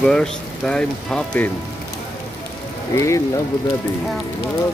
First time hopping in Abu Dhabi. A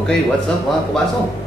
Okay, what's up mga kabaso?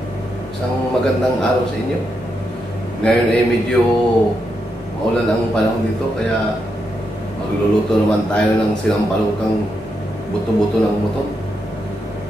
Isang magandang araw sa inyo. Ngayon ay medyo maulan ang panahon dito kaya magluluto naman tayo ng sinampalukang buto-buto ng motor.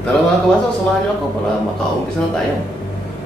Tara mga kabaso, samahan niyo ako para makaumpisa na tayo.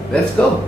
Let's go!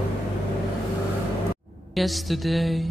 Yesterday,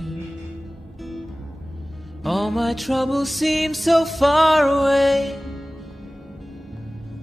all my troubles seem so far away.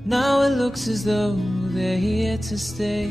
Now it looks as though they're here to stay.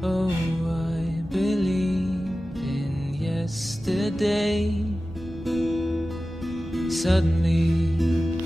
Oh, I believe in yesterday. Suddenly,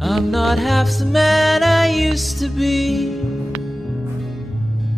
I'm not half the man I used to be.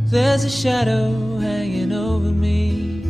There's a shadow hanging over me.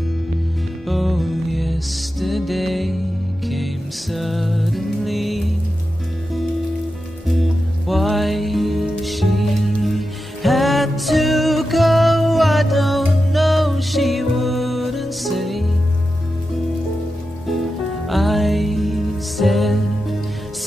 Oh, yesterday came suddenly.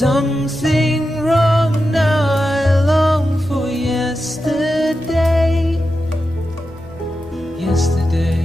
Something wrong. Now I long for yesterday yesterday.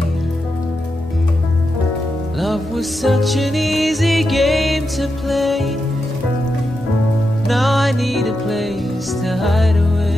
Love was such an easy game to play. Now I need a place to hide away.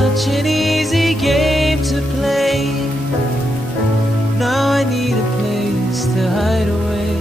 Such an easy game to play. Now I need a place to hide away.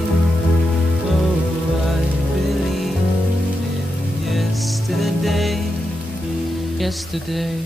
Oh, I believe in yesterday. Yesterday.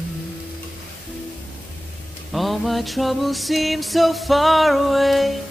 All my troubles seem so far away.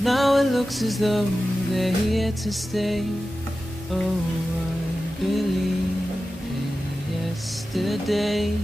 Now it looks as though they're here to stay. Oh, I believe yesterday.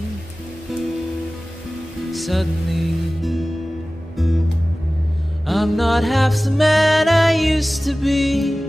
Suddenly, I'm not half the man I used to be.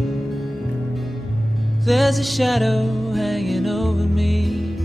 There's a shadow hanging over me.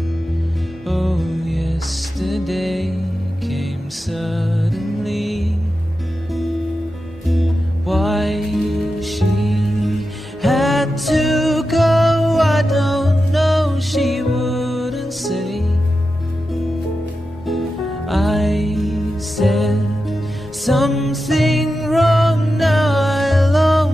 Oh, yesterday came suddenly.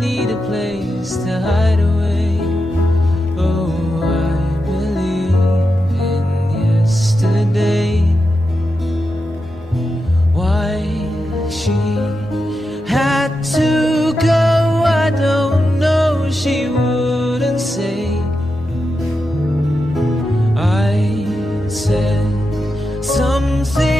Need a place to hide away.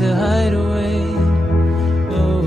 To hide away. Oh,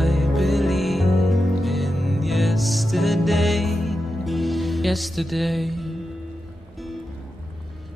I believe in yesterday. Yesterday.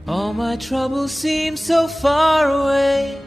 All my troubles seem so far away.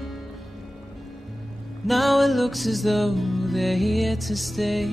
Now it looks as though they're here to stay.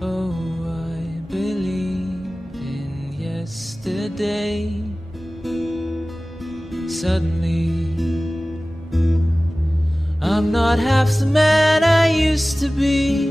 Oh, I believe in yesterday. Suddenly, I'm not half the man I used to be.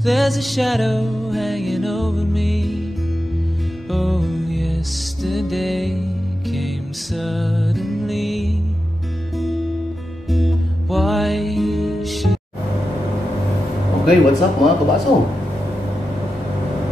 There's a shadow hanging over me. Oh, yesterday came suddenly. Why should Okay, what's up mga kabasong?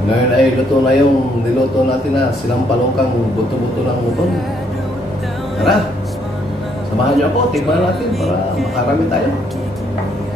Ngayon ay luto na yung niluto natin na sinampalukang buto-buto ng uton. Tara, Samahan niyo ako, tigman natin para makarami tayo.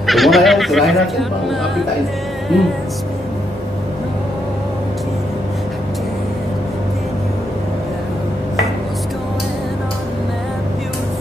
Tumuna yan, sirahin natin, pang-happy tayo. Hmm.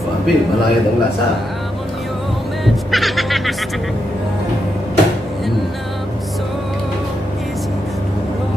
Sabi, malayad ang lasa. Hmm.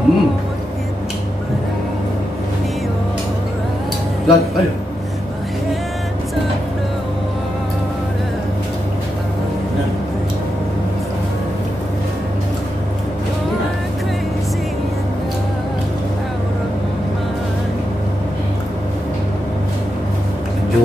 Hmm. Lad, ayun.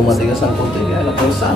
Matigas ang konti kaya lapulsa.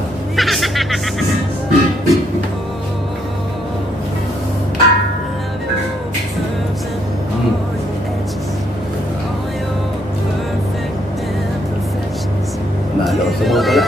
Nalo, sa mga pala.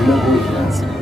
Umuwi na.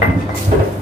えっ?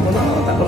のものを食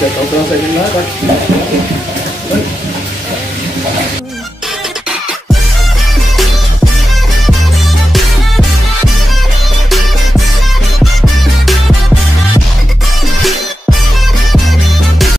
Сейчас, а утром сойдем на так.